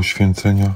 poświęcenia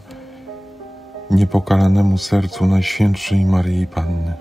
niepokalanemu sercu Najświętszej Maryi Panny.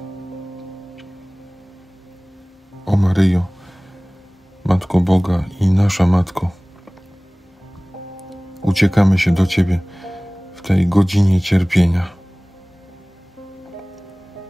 O Maryjo, Matko Boga i nasza Matko, uciekamy się do Ciebie w tej godzinie cierpienia.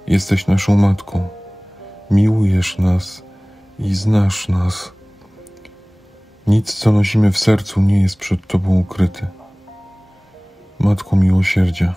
Jesteś naszą Matką, miłujesz nas i znasz nas. Nic, co nosimy w sercu, nie jest przed Tobą ukryte. Matko miłosierdzia,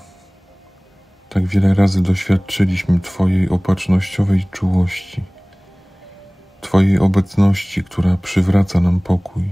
tak wiele razy doświadczyliśmy Twojej opatrznościowej czułości, Twojej obecności, która przywraca nam pokój,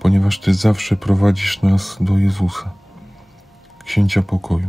ponieważ Ty zawsze prowadzisz nas do Jezusa, Księcia pokoju.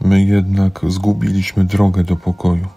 My jednak zgubiliśmy drogę do pokoju.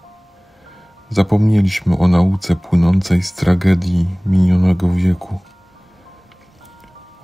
Zapomnieliśmy o nauce płynącej z tragedii minionego wieku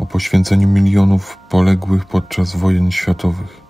o poświęceniu milionów poległych podczas wojen światowych.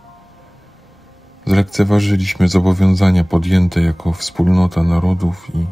Zlekceważyliśmy zobowiązania podjęte jako wspólnota narodów i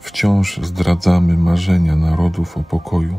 wciąż zdradzamy marzenia narodów o pokoju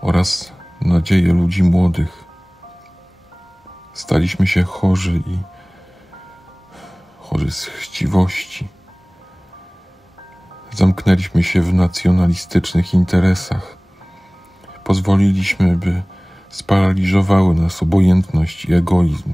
oraz nadzieje ludzi młodych. Staliśmy się chorzy i chorzy z chciwości. Zamknęliśmy się w nacjonalistycznych interesach pozwoliliśmy, by sparaliżowały nas obojętność i egoizm.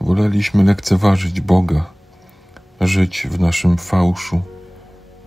Woleliśmy lekceważyć Boga, żyć w naszym fałszu,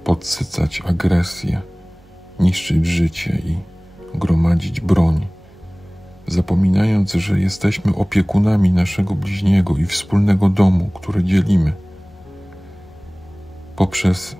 podsycać agresję, niszczyć życie i gromadzić broń, zapominając, że jesteśmy opiekunami naszego bliźniego i wspólnego domu, który dzielimy. Poprzez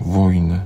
wojnę,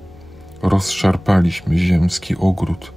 rozszarpaliśmy ziemski ogród.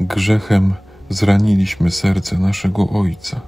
Grzechem zraniliśmy serce naszego Ojca,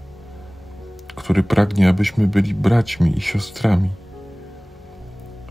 który pragnie, abyśmy byli braćmi i siostrami.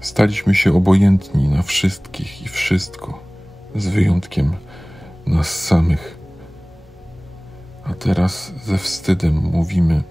Staliśmy się obojętni na wszystkich i wszystko, z wyjątkiem nas samych. A teraz ze wstydem mówimy: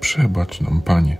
Przebacz nam, Panie.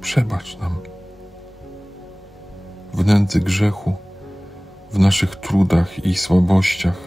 Przebacz nam w nędzy grzechu, w naszych trudach i słabościach,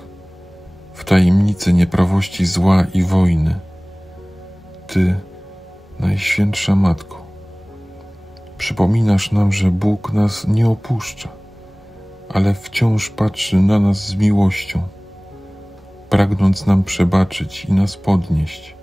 w tajemnicy nieprawości zła i wojny. Ty, Najświętsza Matko, przypominasz nam, że Bóg nas nie opuszcza, ale wciąż patrzy na nas z miłością, pragnąc nam przebaczyć i nas podnieść.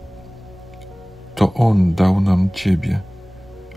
To On dał nam Ciebie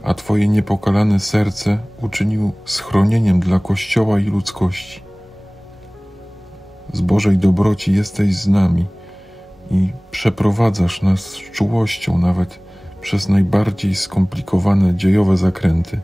a Twoje niepokalane serce uczynił schronieniem dla Kościoła i ludzkości. Z Bożej dobroci jesteś z nami i przeprowadzasz nas z czułością nawet przez najbardziej skomplikowane dziejowe zakręty.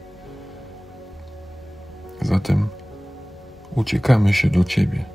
Zatem uciekamy się do Ciebie,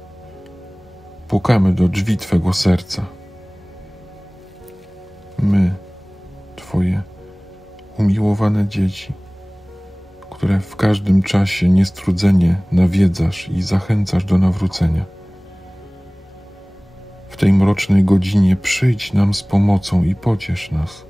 pukamy do drzwi Twego serca. My, Twoje umiłowane dzieci, które w każdym czasie niestrudzenie nawiedzasz i zachęcasz do nawrócenia. W tej mrocznej godzinie przyjdź nam z pomocą i pociesz nas.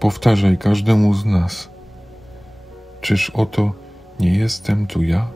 Powtarzaj każdemu z nas: Czyż oto nie jestem tu ja,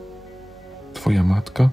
Twoja matka?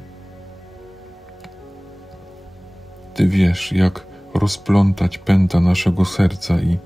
Ty wiesz, jak rozplątać pęta naszego serca i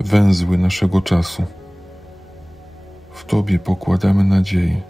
węzły naszego czasu. W Tobie pokładamy nadzieję.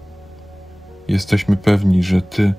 Jesteśmy pewni, że Ty,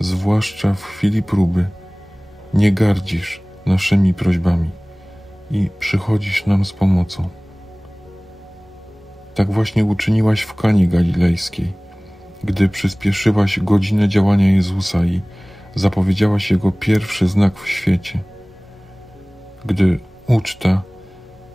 zwłaszcza w chwili próby, nie gardzisz naszymi prośbami i przychodzisz nam z pomocą. Tak właśnie uczyniłaś w Kanie Galilejskiej, gdy przyspieszyłaś godzinę działania Jezusa i zapowiedziałaś Jego pierwszy znak w świecie. Gdy uczta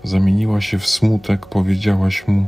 zamieniła się w smutek, powiedziałaś mu: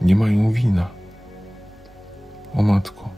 Nie mają wina. O matko,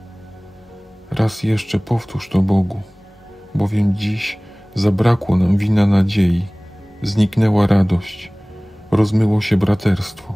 raz jeszcze powtórz to Bogu, bowiem dziś zabrakło nam wina nadziei, zniknęła radość, rozmyło się braterstwo.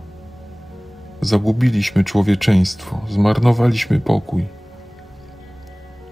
Zagubiliśmy człowieczeństwo, zmarnowaliśmy pokój.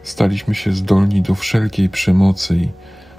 Staliśmy się zdolni do wszelkiej przemocy i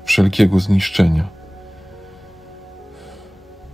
wszelkiego zniszczenia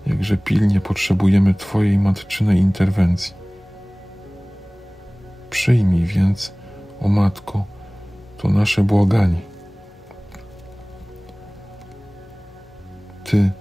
jakże pilnie potrzebujemy Twojej matczynej interwencji. Przyjmij więc, o Matko, to nasze błaganie. Ty,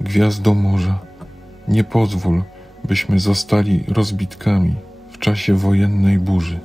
gwiazdo morza, nie pozwól, byśmy zostali rozbitkami w czasie wojennej burzy.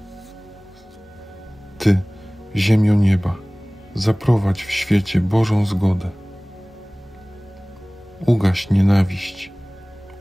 Ty, ziemio nieba, zaprowadź w świecie Bożą zgodę. Ugaś nienawiść,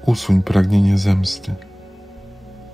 usuń pragnienie zemsty,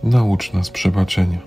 naucz nas przebaczenia.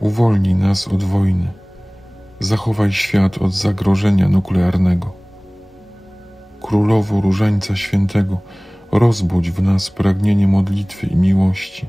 Uwolnij nas od wojny, zachowaj świat od zagrożenia nuklearnego. Królowo Różańca Świętego, rozbudź w nas pragnienie modlitwy i miłości.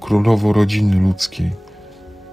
Królowo rodziny ludzkiej,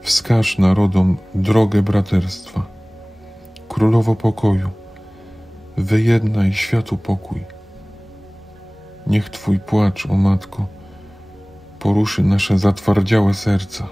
wskaż narodom drogę braterstwa. Królowo pokoju, wyjednaj światu pokój. Niech Twój płacz, o Matko, poruszy nasze zatwardziałe serca.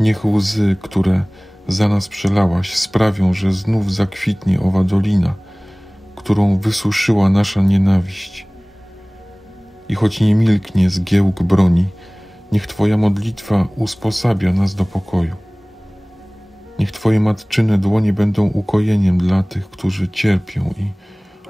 Niech łzy, które za nas przelałaś, sprawią, że znów zakwitnie owa dolina, którą wysuszyła nasza nienawiść. I choć nie milknie zgiełk broni, niech Twoja modlitwa usposabia nas do pokoju. Niech Twoje matczyne dłonie będą ukojeniem dla tych, którzy cierpią i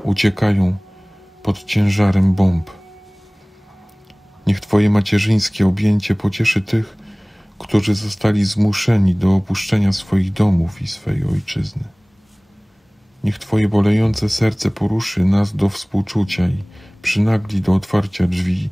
uciekają pod ciężarem bomb. Niech Twoje macierzyńskie objęcie pocieszy tych, którzy zostali zmuszeni do opuszczenia swoich domów i swej ojczyzny. Niech Twoje bolejące serce poruszy nas do współczucia i przynagli do otwarcia drzwi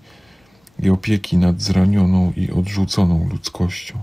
i opieki nad zranioną i odrzuconą ludzkością.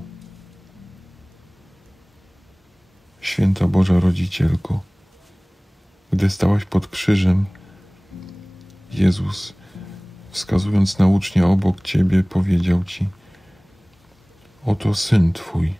Święta Boża Rodzicielko, gdy stałaś pod krzyżem, Jezus, wskazując na ucznia obok Ciebie, powiedział Ci – Oto syn Twój.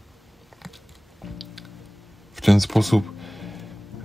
W ten sposób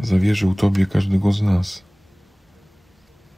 zawierzył Tobie każdego z nas.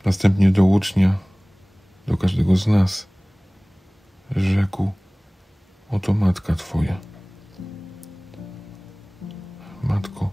Następnie do ucznia, do każdego z nas, rzekł: Oto matka Twoja. Matko,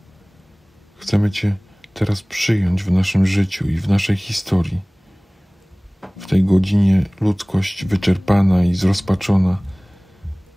chcemy Cię teraz przyjąć w naszym życiu i w naszej historii. W tej godzinie ludzkość wyczerpana i zrozpaczona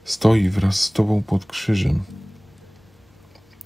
stoi wraz z Tobą pod krzyżem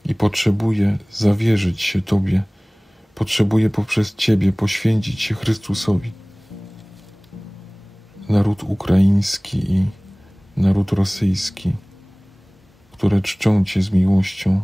i potrzebuje zawierzyć się Tobie, potrzebuje poprzez Ciebie poświęcić się Chrystusowi. Naród ukraiński i naród rosyjski, które czczą Cię z miłością,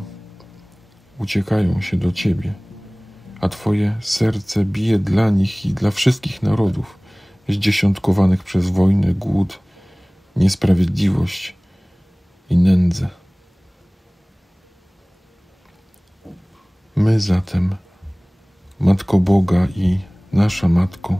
uciekają się do Ciebie, a Twoje serce bije dla nich i dla wszystkich narodów zdziesiątkowanych przez wojnę, głód, niesprawiedliwość i nędzę. My zatem, Matko Boga i nasza Matko,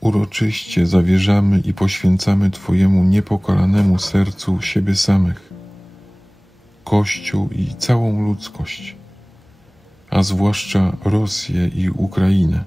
uroczyście zawierzamy i poświęcamy Twojemu niepokalanemu sercu siebie samych, Kościół i całą ludzkość, a zwłaszcza Rosję i Ukrainę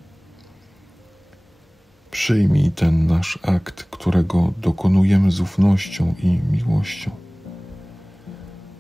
Przyjmij ten nasz akt, którego dokonujemy z ufnością i miłością.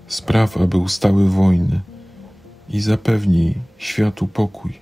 Spraw, aby ustały wojny i zapewnij światu pokój.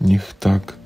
Niech tak,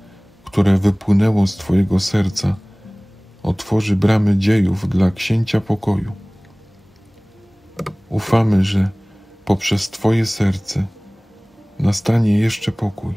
które wypłynęło z Twojego serca, otworzy bramy dziejów dla księcia pokoju. Ufamy, że poprzez Twoje serce nastanie jeszcze pokój.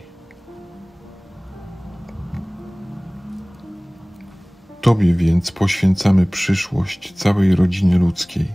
Tobie więc poświęcamy przyszłość całej rodziny ludzkiej,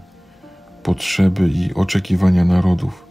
potrzeby i oczekiwania narodów,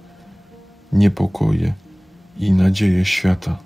niepokoje i nadzieje świata.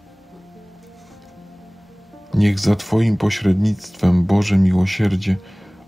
Niech za Twoim pośrednictwem Boże miłosierdzie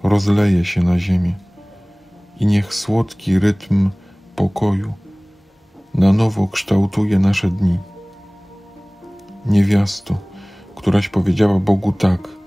rozleje się na ziemię i niech słodki rytm pokoju na nowo kształtuje nasze dni. Niewiasto, któraś powiedziała Bogu tak –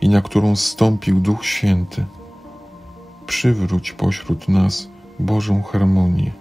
i na którą stąpił Duch Święty. Przywróć pośród nas Bożą harmonię.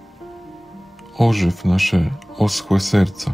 Ożyw nasze oschłe serca,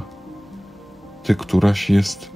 Ty, któraś jest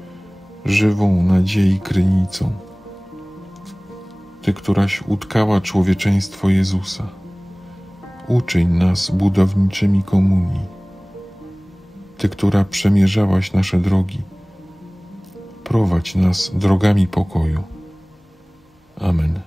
żywą nadziei krynicą. Ty, któraś utkała człowieczeństwo Jezusa. Uczyń nas budowniczymi komunii. Ty, która przemierzałaś nasze drogi, prowadź nas drogami pokoju. Amen.